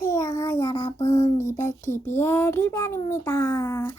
안녕하세요, 여러분. 리벨TV의 리벨입니다.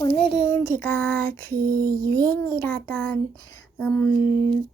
오늘은 제가 그 유행이라던, 음,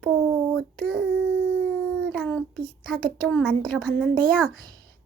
피젯보드랑 비슷하게 좀 만들어 봤는데요.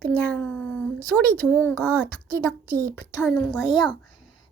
그냥 소리 좋은 거 덕지덕지 붙여 놓은 거예요.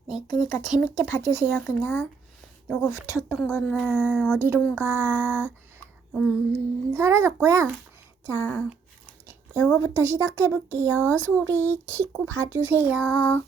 네, 그러니까 재밌게 봐주세요, 그냥. 요거 붙였던 거는 어디론가, 음, 사라졌고요. 자, 이거부터 시작해볼게요. 소리 키고 봐주세요.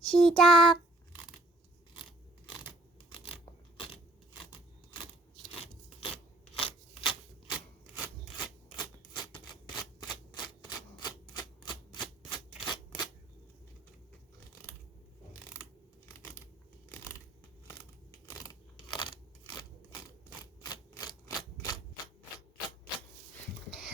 시작.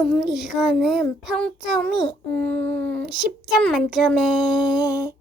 음, 이거는 평점이, 음, 10점 만점에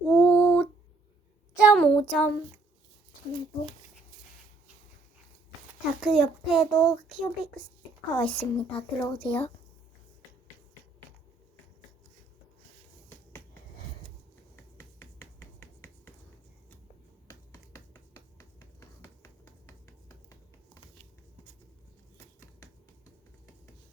5.5점 정도. 자, 그 옆에도 큐빅 스티커가 있습니다. 들어오세요.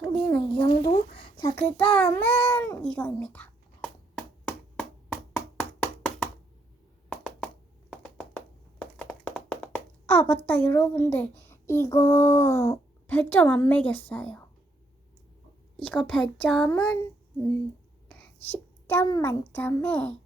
소리는 이 정도. 자, 그 다음은 이거입니다. 아, 맞다, 여러분들. 이거 별점 안 매겼어요. 이거 별점은, 음, 10점 만점에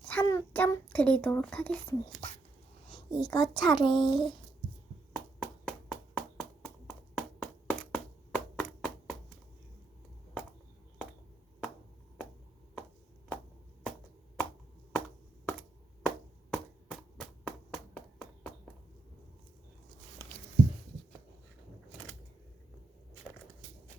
3점 드리도록 하겠습니다. 이거 차례.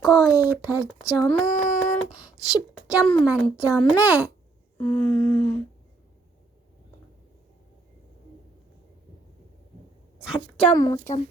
이거의 별점은 10점 만점에 음 4.5점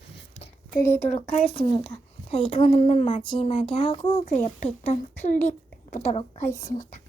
드리도록 하겠습니다. 자, 이거는 맨 마지막에 하고 그 옆에 있던 클립 보도록 하겠습니다.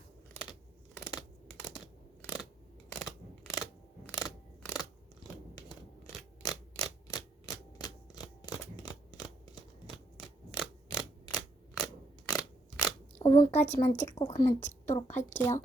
오분까지만 찍고 그만 찍도록 할게요.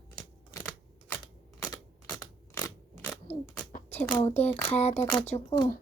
제가 어디에 가야 돼가지고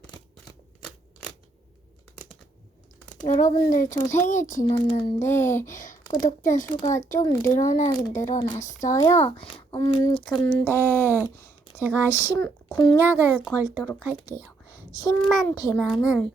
여러분들 저 생일 지났는데 구독자 수가 좀 늘어나긴 늘어났어요. 음 근데 제가 10, 공약을 걸도록 할게요. 10만 되면은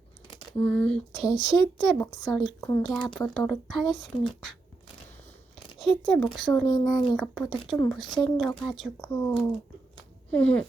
음, 제 실제 목소리 공개해 보도록 하겠습니다. 실제 목소리는 이것보다 좀 못생겨가지고.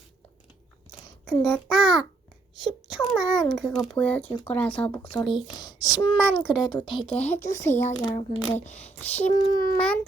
근데 딱 10초만 그거 보여줄 거라서 목소리 10만 그래도 되게 해주세요, 여러분들. 10만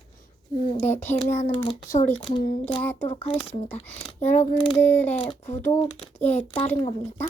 음, 네, 되면은 목소리 공개하도록 하겠습니다. 여러분들의 구독에 따른 겁니다.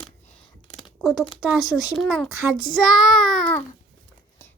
구독자 수 10만 가자!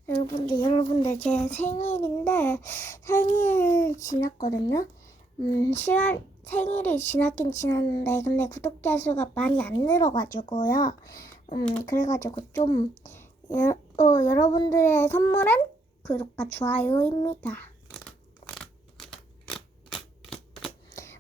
여러분들, 여러분들, 제 생일인데, 생일 지났거든요? 음, 시간, 생일이 지났긴 지났는데, 근데 구독자 수가 많이 안 늘어가지고요. 음, 그래가지고 좀, 여, 어, 여러분들의 선물은 구독과 좋아요입니다.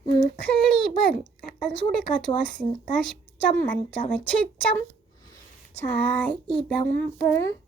음, 클립은 약간 소리가 좋았으니까 10점 만점에 7점. 자, 이 명봉.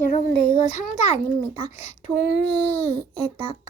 여러분들 이거 상자 아닙니다. 종이에다가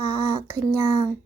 그냥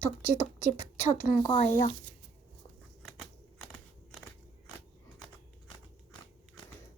덕지덕지 붙여둔 거예요.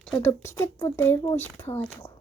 저도 피드보드 해보고 싶어가지고.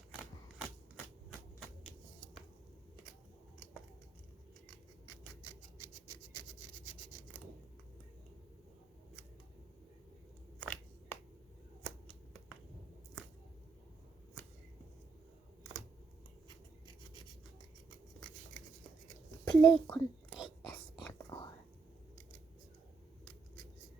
플레이콘 ASMR.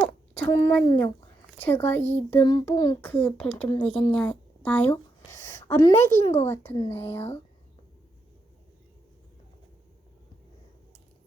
어, 잠깐만요. 제가 이 면봉 그 별점 매겼나요? 안 매긴 것 같은데요.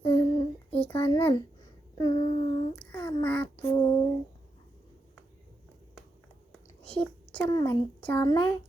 음, 이거는, 음, 아마도 10점 만점에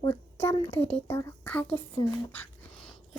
5점 드리도록 하겠습니다.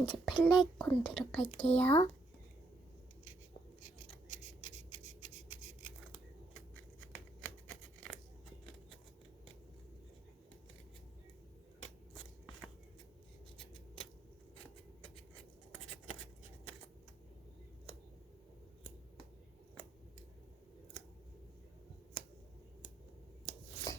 이제 플레이콘 들어갈게요.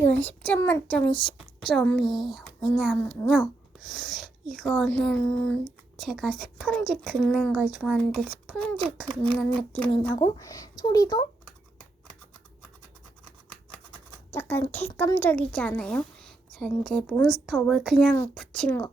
이건 10점 만점에 10점이에요. 왜냐하면요. 이거는 제가 스펀지 긁는 걸 좋아하는데 스펀지 긁는 느낌이 나고 소리도 약간 객감적이지 않아요? 자 이제 몬스터를 그냥 붙인 거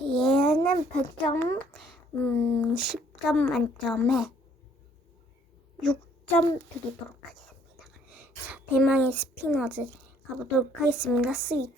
얘는 별점 음, 10점 만점에 6점 드리도록 하겠습니다. 자, 대망의 스피너즈 가보도록 하겠습니다. 3, 2, 1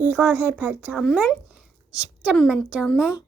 이것의 별점은 10점 만점에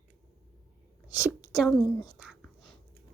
10점입니다.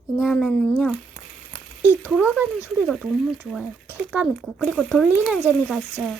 왜냐하면요, 이 돌아가는 소리가 너무 좋아요. 쾌감 있고 그리고 돌리는 재미가 있어요.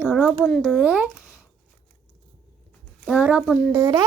여러분들의 여러분들의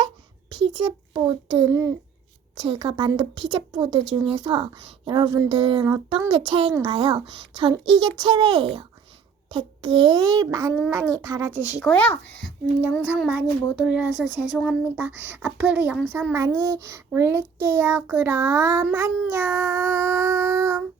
피젯보드는 제가 만든 피젯보드 중에서 여러분들은 어떤 게 최애인가요? 전 이게 최애예요. 댓글 많이 많이 달아주시고요. 음, 영상 많이 못 올려서 죄송합니다. 앞으로 영상 많이 올릴게요. 그럼 안녕.